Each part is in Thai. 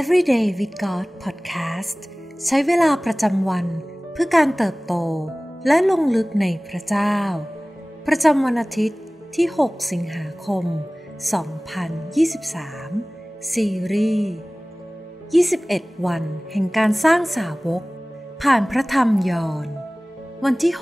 Everyday with God Podcast ใช้เวลาประจำวันเพื่อการเติบโตและลงลึกในพระเจ้า ประจำวันอาทิตย์ที่ 6 สิงหาคม 2023 ซีรีส์ 21 วันแห่งการสร้างสาวก ผ่านพระธรรมยอน วันที่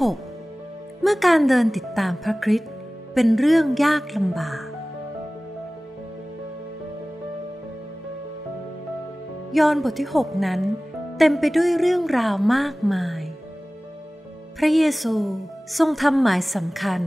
6 เมื่อการเดินติดตามพระคริสต์เป็นเรื่องยากลำบาก ยอห์นบทที่ 6 นั้น เต็มไปด้วยเรื่องราวมากมาย พระเยซูทรงทำหมายสำคัญ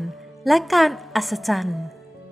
และการอัศจรรย์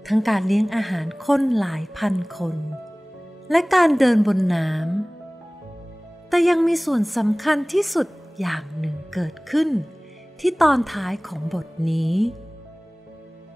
ทั้งการเลี้ยงอาหารคนหลายพันคน และการเดินบนน้ำแต่ยังมีส่วนสำคัญที่สุดอย่างหนึ่งเกิดขึ้น ที่ตอนท้ายของบทนี้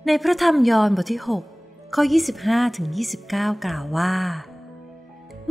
ในพระธรรมยอห์นบทที่ 6 ข้อ 25ถึง29 กล่าวว่า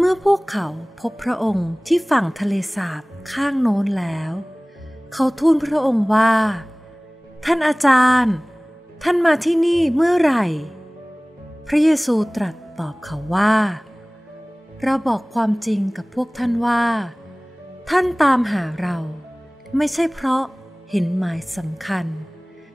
เมื่อพวกเขาพบพระองค์ที่ฝั่งทะเลสาบข้างโน้นแล้ว เขาทูลพระองค์ว่า ท่านอาจารย์ ท่านมาที่นี่เมื่อไหร่ พระเยซูตรัสตอบเขาว่า เราบอกความจริงกับพวกท่านว่า ท่านตามหาเรา ไม่ใช่เพราะเห็นหมายสำคัญ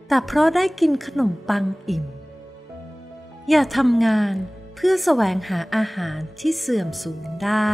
แต่เพราะได้กินขนมปังอิ่ม อย่าทำงาน เพื่อแสวงหาอาหารที่เสื่อมสูญได้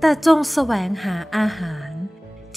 แต่จงแสวงหาอาหาร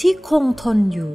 ที่คงทนอยู่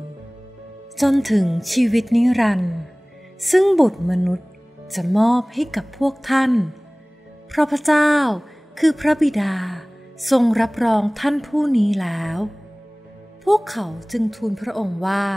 จนถึงชีวิตนิรันดร์ซึ่งบุตรมนุษย์จะมอบให้กับพวกท่าน เพราะพระเจ้าคือพระบิดาทรงรับรองท่านผู้นี้แล้ว พวกเขาจึงทูลพระองค์ว่า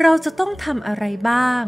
เราจะต้องทำอะไรบ้าง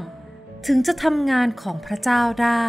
ถึงจะทำงานของพระเจ้าได้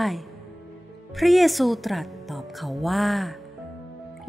พระเยซูตรัสตอบเขาว่า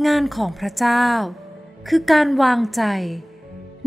งานของพระเจ้า คือการวางใจ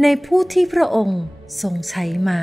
ในผู้ที่พระองค์ทรงใช้มา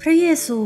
พระเยซู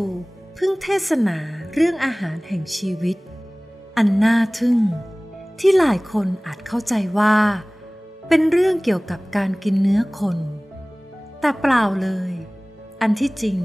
เพิ่งเทศนาเรื่องอาหารแห่งชีวิต อันน่าทึ่ง ที่หลายคนอาจเข้าใจว่า เป็นเรื่องเกี่ยวกับการกินเนื้อคน แต่เปล่าเลย อันที่จริง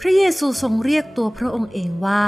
พระเยซูทรงเรียกตัวพระองค์เองว่า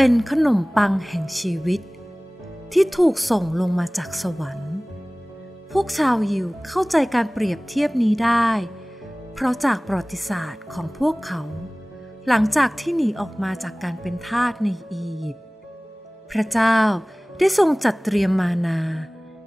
เป็นขนมปังแห่งชีวิต ที่ถูกส่งลงมาจากสวรรค์ พวกชาวยิวเข้าใจการเปรียบเทียบนี้ได้ เพราะจากประวัติศาสตร์ของพวกเขา หลังจากที่หนีออกมาจากการเป็นทาสในอียิปต์พระเจ้าได้ทรงจัดเตรียมมานา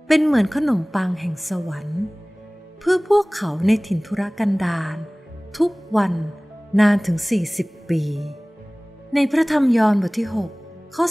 เป็นเหมือนขนมปังแห่งสวรรค์ เพื่อพวกเขาในถิ่นธุรกันดารทุกวันนานถึง 40 ปี ในพระธรรมยอห์นบทที่ 6 ข้อ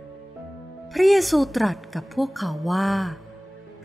35 พระเยซูตรัสกับพวกเขาว่า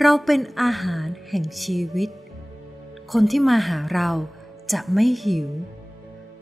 เราเป็นอาหารแห่งชีวิต คนที่มาหาเราจะไม่หิว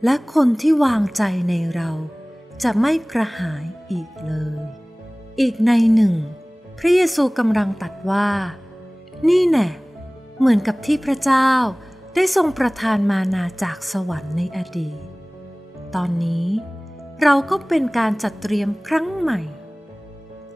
และคนที่วางใจในเราจะไม่กระหายอีกเลย อีกในหนึ่ง พระเยซูกำลังตัดว่า นี่แน่เหมือนกับที่พระเจ้าได้ทรงประทานมานาจากสวรรค์ในอดีต ตอนนี้ เราก็เป็นการจัดเตรียมครั้งใหม่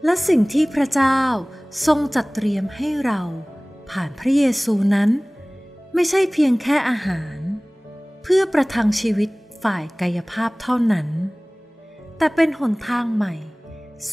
และสิ่งที่พระเจ้าทรงจัดเตรียมให้เราผ่านพระเยซูนั้น ไม่ใช่เพียงแค่อาหาร เพื่อประทังชีวิตฝ่ายกายภาพเท่านั้น แต่เป็นหนทางใหม่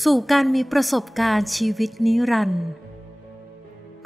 สู่การมีประสบการณ์ชีวิตนิรันดร์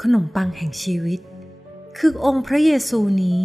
ขนมปังแห่งชีวิต คือองค์พระเยซูนี้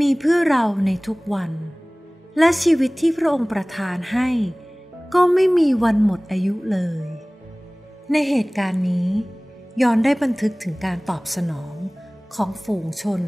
มีเพื่อเราในทุกวัน และชีวิตที่พระองค์ประทานให้ ก็ไม่มีวันหมดอายุเลย ในเหตุการณ์นี้ ยอนได้บันทึกถึงการตอบสนองของฝูงชน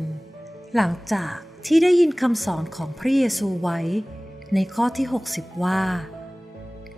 หลังจากที่ได้ยินคำสอนของพระเยซูไว้ ในข้อที่ 60 ว่า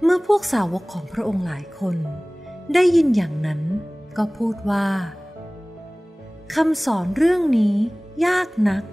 เมื่อพวกสาวกของพระองค์หลายคน ได้ยินอย่างนั้นก็พูดว่าคำสอนเรื่องนี้ยากนัก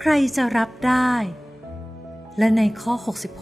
ใครจะรับได้ และในข้อ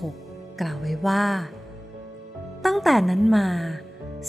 66 กล่าวไว้ว่า ตั้งแต่นั้นมา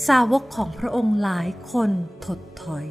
สาวกของพระองค์หลายคนถดถอย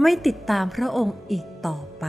ไม่ติดตามพระองค์อีกต่อไป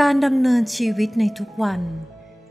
การดำเนินชีวิตในทุกวัน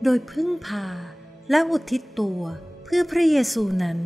โดยพึ่งพาและอุทิศตัวเพื่อพระเยซูนั้น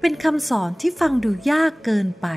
เป็นคำสอนที่ฟังดูยากเกินไป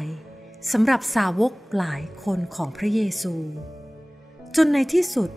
สำหรับสาวกหลายคนของพระเยซู จนในที่สุด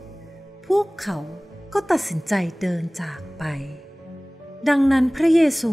พวกเขาก็ตัดสินใจเดินจากไป ดังนั้นพระเยซู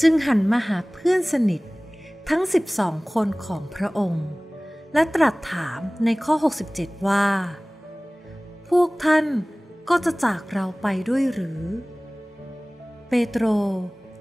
จึงหันมาหาเพื่อนสนิททั้ง 12 คนของพระองค์ และตรัสถามในข้อ 67 ว่า พวกท่านก็จะจากเราไปด้วยหรือ เปโตร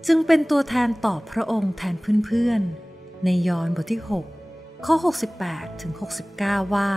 จึงเป็นตัวแทนตอบพระองค์แทนเพื่อนๆ ในยอห์นบทที่ 6 ข้อ 68ถึง69 ว่า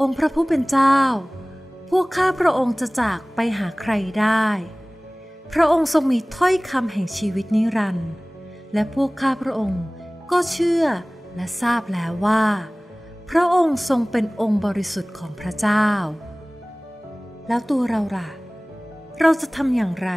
องค์พระผู้เป็นเจ้า พวกข้าพระองค์จะจากไปหาใครได้ พระองค์ทรงมีถ้อยคำแห่งชีวิตนิรันดร์และพวกข้าพระองค์ก็เชื่อและทราบแล้วว่า พระองค์ทรงเป็นองค์บริสุทธิ์ของพระเจ้า แล้วตัวเราล่ะ เราจะทำอย่างไร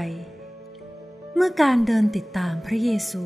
เมื่อการเดินติดตามพระเยซู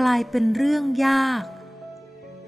กลายเป็นเรื่องยาก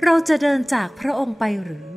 เราจะเดินจากพระองค์ไปหรือ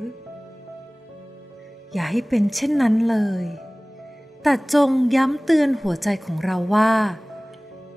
อย่าให้เป็นเช่นนั้นเลย แต่จงย้ำเตือนหัวใจของเราว่า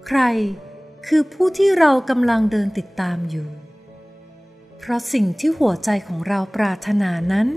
ใครคือผู้ที่เรากำลังเดินติดตามอยู่ เพราะสิ่งที่หัวใจของเราปรารถนานั้น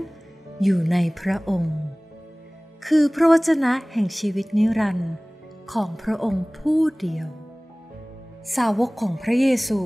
อยู่ในพระองค์ คือพระวจนะแห่งชีวิตนิรันดร์ของพระองค์ผู้เดียว สาวกของพระเยซู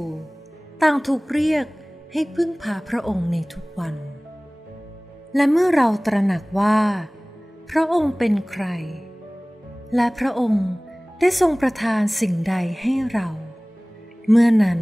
ต่างถูกเรียกให้พึ่งพาพระองค์ในทุกวัน และเมื่อเราตระหนักว่า พระองค์เป็นใคร และพระองค์ได้ทรงประทานสิ่งใดให้เรา เมื่อนั้น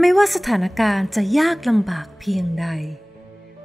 ไม่ว่าสถานการณ์จะยากลำบากเพียงใด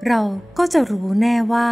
เราก็จะรู้แน่ว่า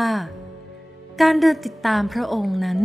การเดินติดตามพระองค์นั้น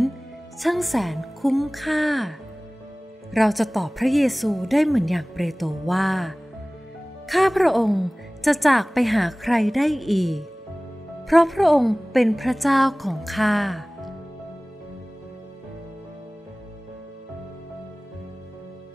ช่างแสนคุ้มค่า เราจะตอบพระเยซูได้เหมือนอย่างเปโตรว่า ข้าพระองค์จะจากไปหาใครได้อีก เพราะพระองค์เป็นพระเจ้าของข้า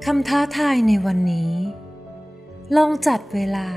คำท้าทายในวันนี้ ลองจัดเวลา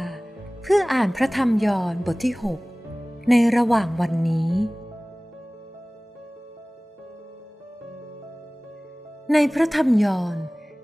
เพื่ออ่านพระธรรมยอห์นบทที่ 6 ในระหว่างวันนี้ ในพระธรรมยอห์น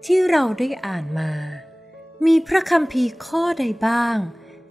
ที่เราได้อ่านมา มีพระคัมภีร์ข้อใดบ้าง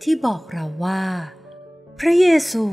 ที่บอกเราว่า พระเยซู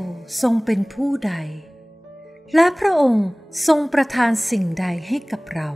ทรงเป็นผู้ใด และพระองค์ทรงประทานสิ่งใดให้กับเรา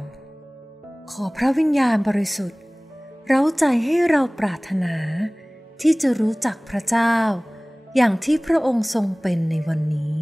ขอพระวิญญาณบริสุทธิ์ เร้าใจให้เราปรารถนา ที่จะรู้จักพระเจ้า อย่างที่พระองค์ทรงเป็นในวันนี้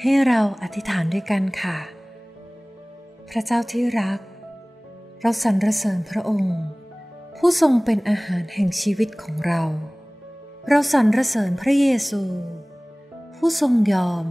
ให้เราอธิษฐานด้วยกันค่ะ พระเจ้าที่รัก เราสรรเสริญพระองค์ ผู้ทรงเป็นอาหารแห่งชีวิตของเรา เราสรรเสริญพระเยซู ผู้ทรงยอม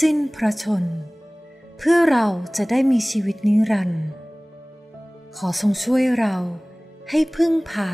สิ้นพระชน เพื่อเราจะได้มีชีวิตนิรันดร์ขอทรงช่วยเราให้พึ่งพา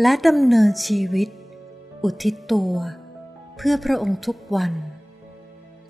และดำเนินชีวิต อุทิศตัว เพื่อพระองค์ทุกวัน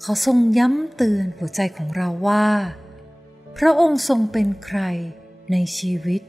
ขอทรงย้ำเตือนหัวใจของเราว่า พระองค์ทรงเป็นใครในชีวิต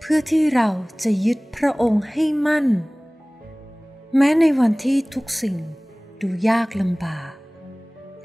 เพื่อที่เราจะยึดพระองค์ให้มั่น แม้ในวันที่ทุกสิ่งดูยากลำบาก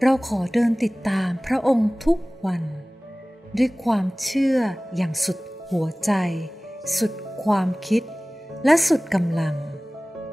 เราขอเดินติดตามพระองค์ทุกวัน ด้วยความเชื่ออย่างสุดหัวใจ สุดความคิด และสุดกำลัง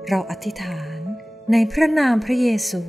เราอธิษฐานในพระนามพระเยซู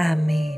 อาเมน